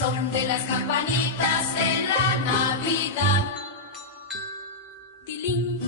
son de las campanitas de la Navidad. Tilín,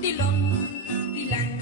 tilón, tilán,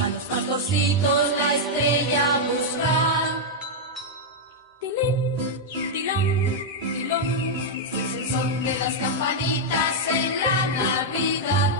a los pastorcitos la estrella buscar. Tilín, en la Navidad.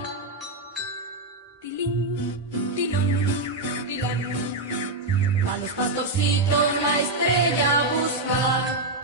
Tilín, tilón, tilán, a los pastorcitos la estrella buscar.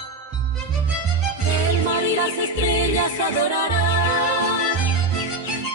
El mar y las estrellas adorarán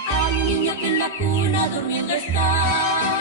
al niño que en la cuna durmiendo está.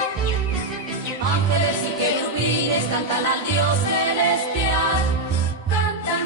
Ángeles y querubines cantan al Dios celestial, cantan,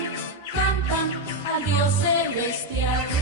cantan al Dios celestial.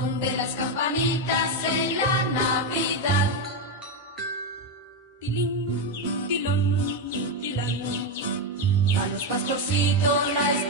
Son de las campanitas en la Navidad. Tilín, tilón, tilán, a los pastorcitos la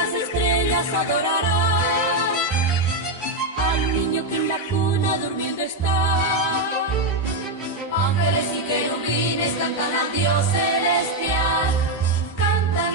las estrellas adorarán al niño que en la cuna durmiendo está. Ángeles y querubines cantan al Dios celestial, cantan,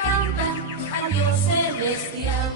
cantan al Dios celestial.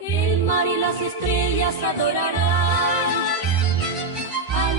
El mar y las estrellas adorarán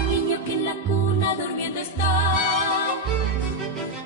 niño que en la cuna durmiendo está.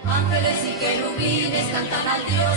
Ángeles y querubines cantan al Dios